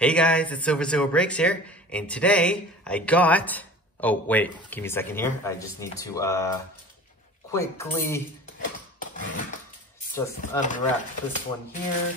Hey guys, it's Silver Zero Breaks here, and today I got, oh wait, give me a second here. I just need to uh, quickly just unwrap this one here.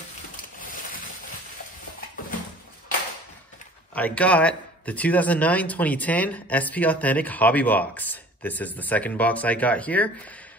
I got the 2009-2010 SP Authentic Hobby Box. This is the second box I got here.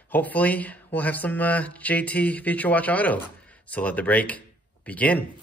Hopefully we'll have some uh, JT Future Watch Auto. So let the break begin.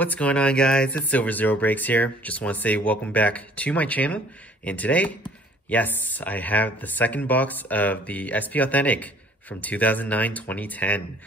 What's going on guys? It's Silver Zero Breaks here. Just want to say welcome back to my channel. And today, yes, I have the second box of the SP Authentic from 2009-2010.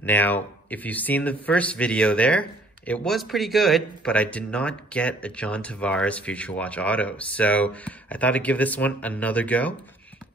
Now, if you've seen the first video there, it was pretty good, but I did not get a John Tavares Future Watch Auto. So I thought I'd give this one another go.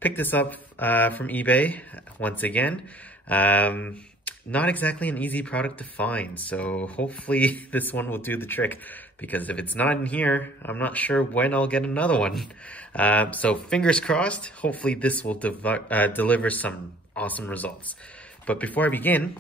Picked this up uh, from eBay once again. Um, not exactly an easy product to find, so hopefully this one will do the trick, because if it's not in here, I'm not sure when I'll get another one. Uh, so fingers crossed, hopefully this will uh, deliver some awesome results. But before I begin,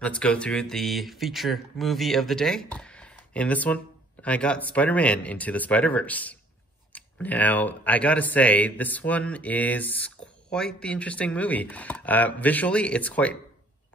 let's go through the feature movie of the day. In this one, I got Spider-Man Into the Spider-Verse. Now, I gotta say, this one is quite the interesting movie. Uh, visually, it's quite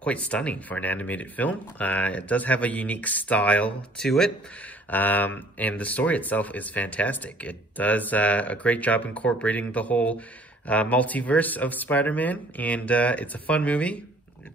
quite stunning for an animated film. Uh, it does have a unique style to it. Um, and the story itself is fantastic. It does uh, a great job incorporating the whole uh, multiverse of Spider-Man. And uh, it's a fun movie.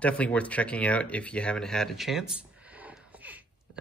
Definitely worth checking out if you haven't had a chance.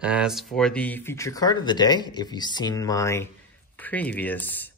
As for the feature card of the day, if you've seen my previous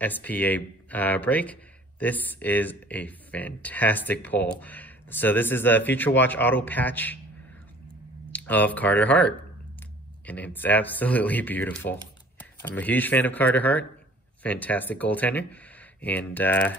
SPA uh, break, this is a fantastic pull. So this is a Future Watch auto patch of Carter Hart. And it's absolutely beautiful. I'm a huge fan of Carter Hart. Fantastic goaltender. And uh,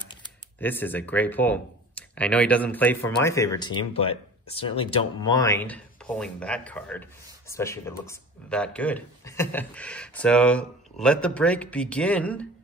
this is a great pull. I know he doesn't play for my favorite team, but certainly don't mind pulling that card, especially if it looks that good. so let the break begin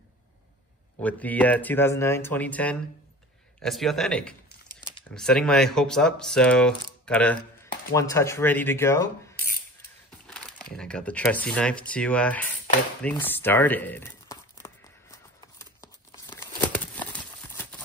with the 2009-2010 uh, SP Authentic. I'm setting my hopes up, so got a one touch ready to go. And I got the trusty knife to uh, get things started.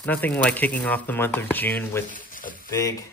Nothing like kicking off the month of June with a big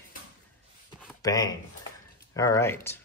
bang. All right.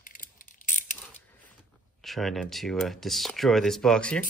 Try not to uh, destroy this box here.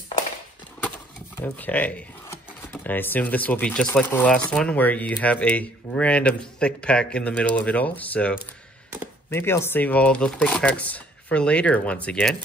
Okay. I assume this will be just like the last one where you have a random thick pack in the middle of it all. So maybe I'll save all the thick packs for later once again.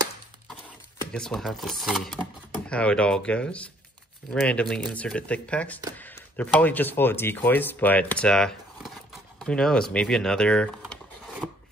I guess we'll have to see how it all goes. Randomly inserted thick packs. They're probably just full of decoys, but uh, who knows? Maybe another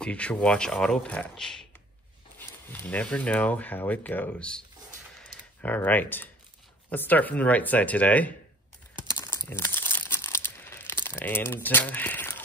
Future Watch auto patch. You never know how it goes. All right. Let's start from the right side today. And, and uh,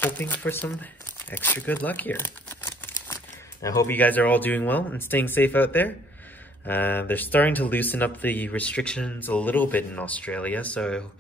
hoping for some extra good luck here. I hope you guys are all doing well and staying safe out there. Uh, they're starting to loosen up the restrictions a little bit in Australia, so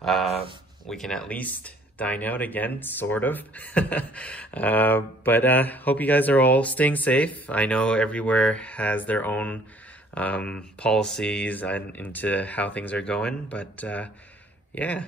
uh, we can at least dine out again, sort of. uh, but uh, hope you guys are all staying safe. I know everywhere has their own um, policies and into how things are going. But uh, yeah,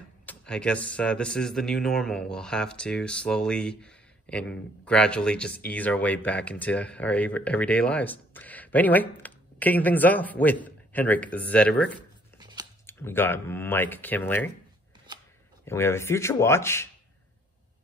I guess uh, this is the new normal. We'll have to slowly and gradually just ease our way back into our everyday lives. But anyway, kicking things off with Henrik Zetterberg. We got Mike Cammalleri. And we have a future watch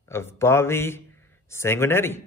of Bobby Sanguinetti.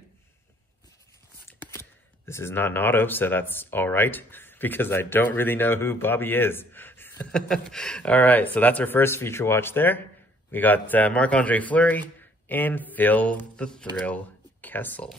This is not an auto, so that's all right because I don't really know who Bobby is. All right, so that's our first feature watch there. We got uh, Marc-Andre Fleury and Phil the Thrill Kessel.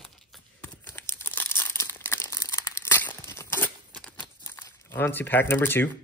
On to pack number two.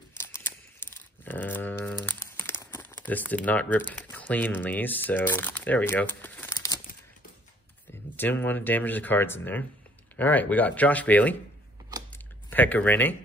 Uh, this did not rip cleanly, so there we go. Didn't want to damage the cards in there. All right, we got Josh Bailey, Pekka Rinne,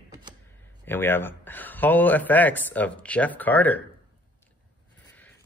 And we have Holo FX of Jeff Carter.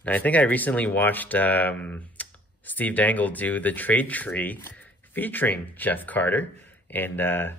Now, I think I recently watched um, Steve Dangle do the trade tree featuring Jeff Carter and uh,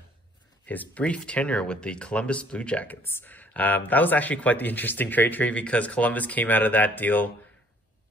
his brief tenure with the Columbus Blue Jackets. Um, that was actually quite the interesting trade tree because Columbus came out of that deal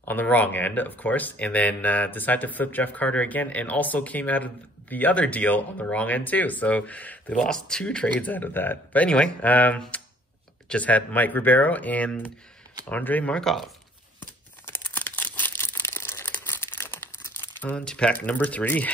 on the wrong end, of course, and then uh, decided to flip Jeff Carter again and also came out of the other deal on the wrong end too. So they lost two trades out of that. But anyway, um, just had Mike Ribeiro and Andrei Markov. On to pack number three.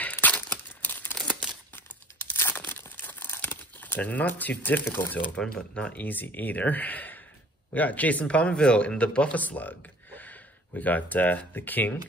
They're not too difficult to open, but not easy either. We got Jason Pominville in the Buffaslug. We got uh, the King,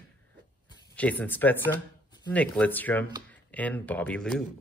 Jason Spezza, Nick Lidstrom, and Bobby Lou.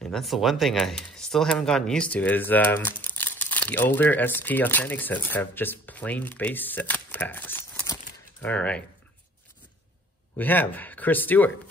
And that's the one thing I still haven't gotten used to is um, the older SP Authentic sets have just plain base set packs. All right. We have Chris Stewart,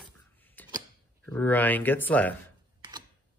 Ryan Getzlaf,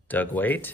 Doug Weight,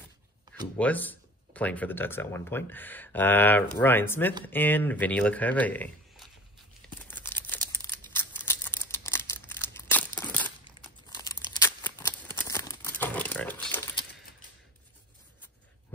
who was playing for the Ducks at one point, uh, Ryan Smyth, and Vinny Lecavalier.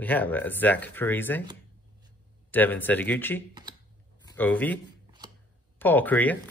We have Zach Parise, Devin Setoguchi, Ovi, Paul Kariya,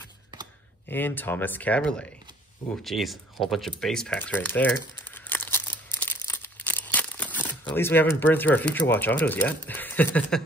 and Thomas Kaberle. Ooh, geez, a whole bunch of base packs right there. At least we haven't burned through our Future Watch autos yet.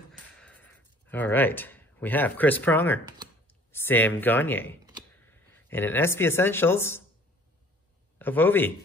All right, we have Chris Pronger, Sam Gagner, and an SP Essentials of Ovi.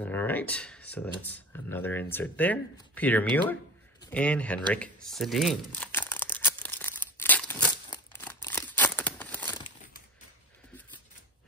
All right, so that's another insert there. Peter Mueller and Henrik Sedin.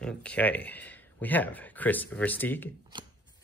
Okay, we have Kris Versteeg,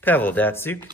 Pavel Datsyuk,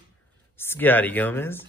Scotty Gomez,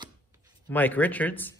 Mike Richards,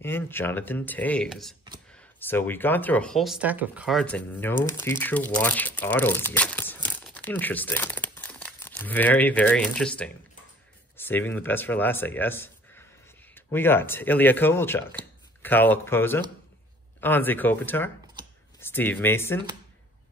and Jonathan Toews. So we've gone through a whole stack of cards and no Future Watch autos yet. Interesting. Very, very interesting. Saving the best for last, I guess. We got Ilya Kovalchuk, Kyle Okposo, Anze Kopitar, Steve Mason,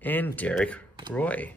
and Derek Roy.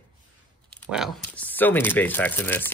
Wow, so many base packs in this.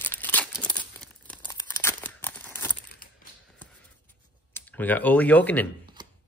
We got Olli Jokinen,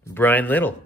Bryan Little,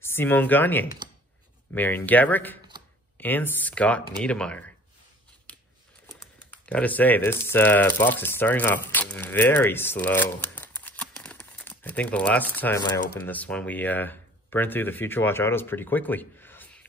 Simon Gagne, Marian Gaborik, and Scott Niedermayer. Gotta say, this uh, box is starting off very slow. I think the last time I opened this one, we uh, burned through the Future Watch autos pretty quickly.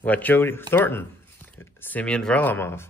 We got Joe Thornton, Semyon Varlamov,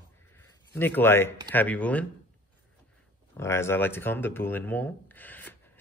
Nikolai Khabibulin, or as I like to call him, the Bulin Wall,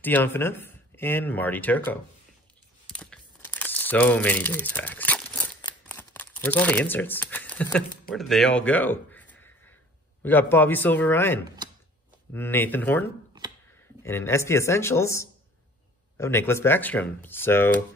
Dion Phaneuf, and Marty Turco. So many base packs. Where's all the inserts? Where did they all go? We got Bobby Silver Ryan, Nathan Horton, and an SP Essentials of Nicklas Backstrom. So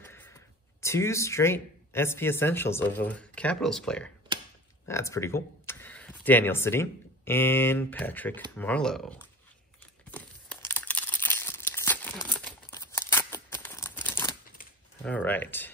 two straight SP Essentials of a Capitals player. That's pretty cool. Daniel Sedin and Patrick Marleau. All right.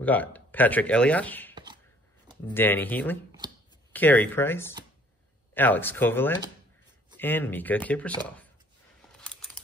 We got Patrik Elias, Dany Heatley, Carey Price, Alex Kovalev, and Mika Kiprusoff.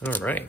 All right.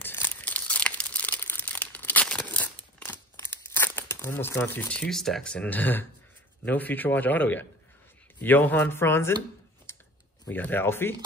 Almost gone through two stacks and no Future Watch Auto yet. Johan Franzen. We got Alfie.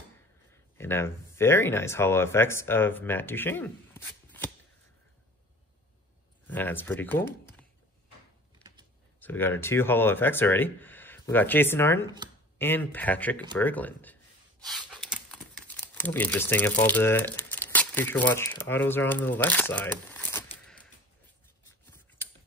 And a very nice Holo effects of Matt Duchene. That's pretty cool. So we got our two Holo effects already. We got Jason Arnott and Patrik Berglund. It'll be interesting if all the Future Watch autos are on the left side.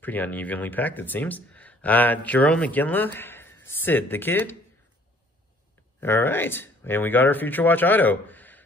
Pretty unevenly packed, it seems. Uh, Jarome Iginla, Sid the Kid. All right, and we got our Future Watch auto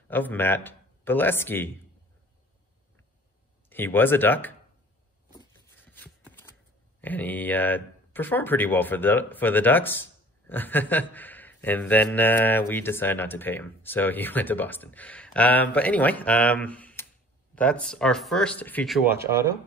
of Matt Beleskey. He was a Duck, and he uh, performed pretty well for the for the Ducks. And then uh, we decided not to pay him. So he went to Boston. Um, but anyway, um, that's our first Future Watch auto.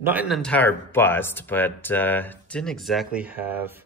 Not an entire bust, but uh, didn't exactly have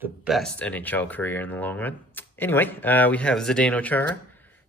the best NHL career in the long run. Anyway, uh, we have Zdeno Chara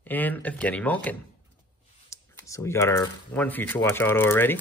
and Evgeny Malkin. So we got our one Future Watch auto already.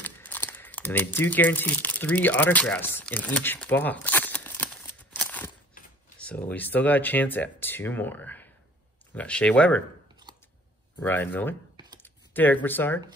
And they do guarantee three autographs in each box. So we still got a chance at two more. We got Shea Weber, Ryan Miller, Derick Brassard,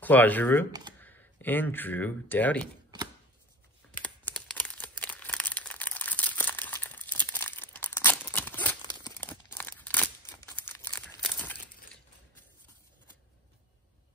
Claude Giroux, and Drew Doughty.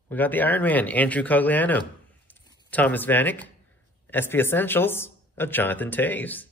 We got the Iron Man, Andrew Cogliano, Thomas Vanek, SP Essentials of Jonathan Toews.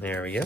There we go.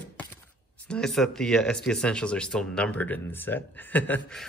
It's nice that the uh, SP Essentials are still numbered in the set.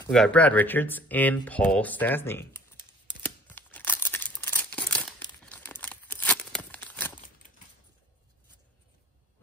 we got Brad Richards and Paul Stastny.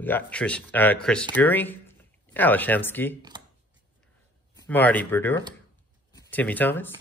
We got Trish, uh, Chris Drury, Ales Hemsky, Marty Brodeur, Timmy Thomas,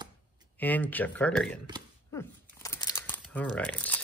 and Jeff Carter again. Hmm. All right.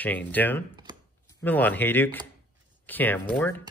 Shane Doan, Milan Hejduk, Cam Ward,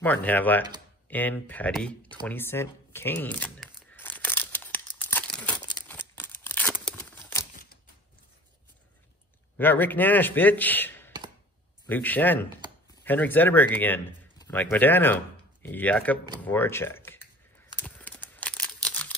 Martin Havlat, and Patty 20 Cent Kane. We got Rick Nash, bitch. Luke Schenn, Henrik Zetterberg again, Mike Modano, Jakub Voracek.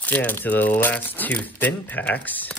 Down to the last two thin packs.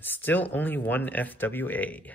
Still only one FWA.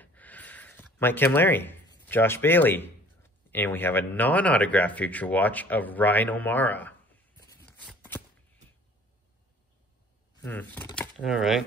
Mike Cammalleri, Josh Bailey, and we have a non-autographed future watch of Ryan O'Marra. Hmm. All right.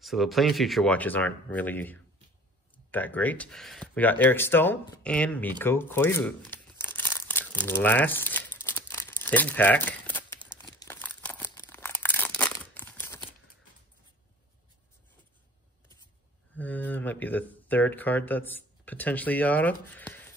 So the plain future watches aren't really that great. We got Eric Staal and Mikko Koivu last thin pack. Uh, might be the third card that's potentially auto.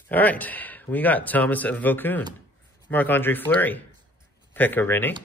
All right, we got Thomas of Vokoun, Marc-Andre Fleury, Pekka Rinne,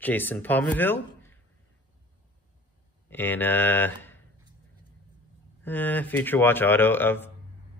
Jason Pominville, and uh, uh, Future Watch auto of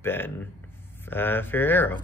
Ben uh, Ferriero.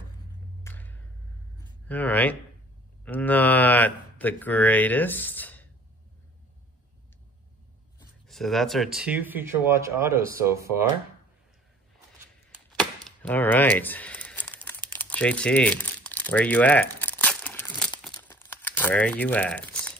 All right. Not the greatest. So that's our two Future Watch autos so far. All right. JT, where are you at? Where are you at?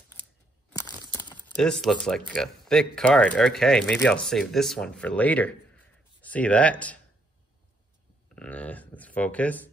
This looks like a thick card. Okay, maybe I'll save this one for later. See that? Nah, let's focus.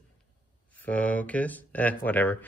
Focus. Eh, whatever.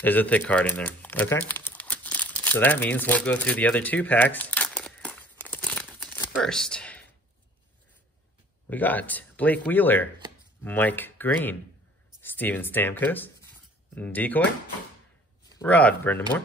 There's a thick card in there. Okay. So that means we'll go through the other two packs first. We got Blake Wheeler, Mike Green, Steven Stamkos, Decoy, Rod Brind'Amour,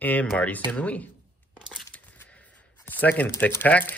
and Marty St. Louis. Second thick pack.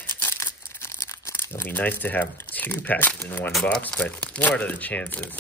It'll be nice to have two packs in one box, but what are the chances?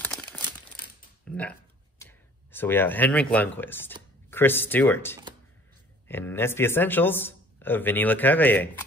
Nah. So we have Henrik Lundqvist, Chris Stewart, and SP Essentials of Vinny Lecavalier.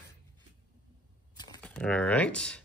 All right.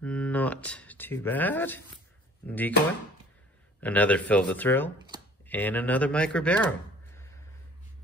Not too bad. Decoy. Another Phil the Thrill. And another Mike Ribeiro.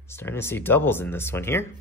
Starting to see doubles in this one here.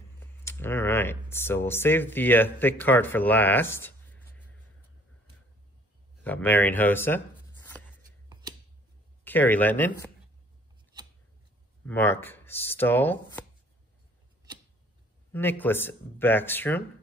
All right, so we'll save the uh, thick card for last. Got Marian Hossa, Kari Lehtonen, Marc Staal, Nicklas Backstrom.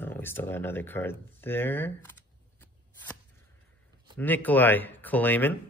Oh, we still got another card there. Nikolai Kulemin,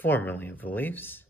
formerly of the Leafs.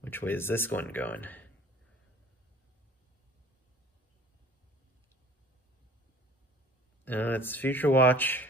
Which way is this one going? Uh, it's Future Watch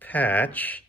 patch.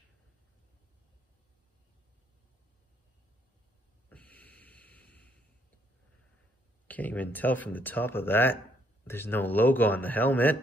Can't even tell from the top of that. There's no logo on the helmet.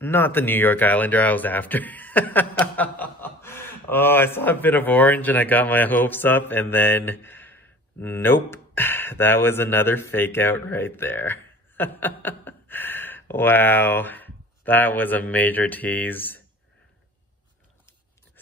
Not the New York Islander I was after. oh, I saw a bit of orange and I got my hopes up and then nope. That was another fake out right there. wow. That was a major tease.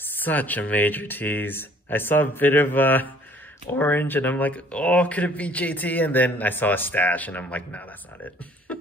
Such a major tease. I saw a bit of uh, orange and I'm like, oh, could it be JT? And then I saw a stash and I'm like, no, that's not it.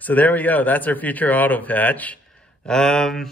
so there we go. That's our future auto patch. Um,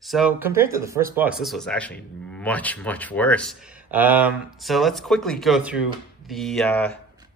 so compared to the first box, this was actually much, much worse. Um, so let's quickly go through the uh,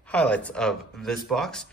highlights of this box.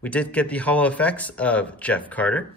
We did get the Holo effects of Jeff Carter,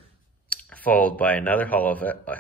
followed by another Holo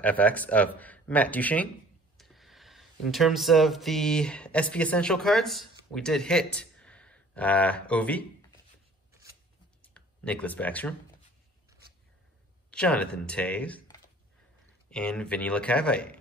FX of Matt Duchene. In terms of the SP Essential cards, we did hit uh, Ovi, Nicklas Backstrom, Jonathan Toews, and Vinny Lecavalier.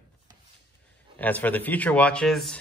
As for the future watches,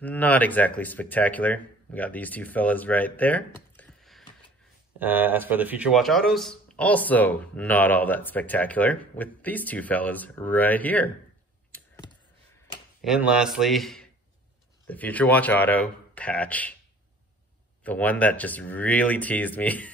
not exactly spectacular. We got these two fellas right there. Uh, as for the future watch autos, also not all that spectacular with these two fellas right here. And lastly, the Future Watch Auto patch. The one that just really teased me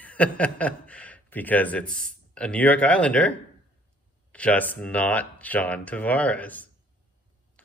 because it's a New York Islander, just not John Tavares.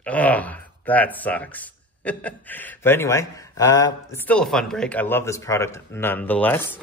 Oh, that sucks. but anyway, uh, it's still a fun break. I love this product nonetheless.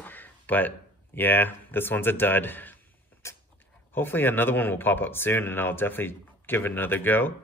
But yeah, this one's a dud. Hopefully another one will pop up soon and I'll definitely give it another go.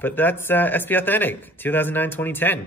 But that's uh, SP Authentic 2009-2010.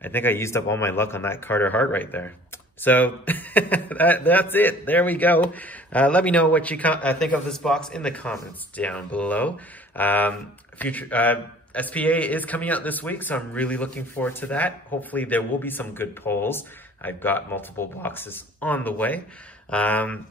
I think I used up all my luck on that Carter Hart right there. So that, that's it. There we go. Uh, let me know what you uh, think of this box in the comments down below. Um, future uh, SPA is coming out this week, so I'm really looking forward to that. Hopefully there will be some good polls. I've got multiple boxes on the way. Um,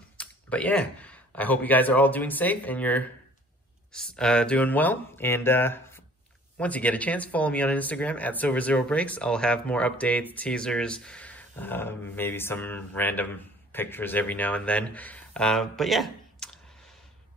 but yeah, I hope you guys are all doing safe and you're uh, doing well. And uh, once you get a chance, follow me on Instagram at Silver Zero Breaks. I'll have more updates, teasers, um, maybe some random pictures every now and then. Uh, but yeah,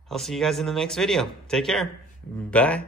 I'll see you guys in the next video. Take care. Bye.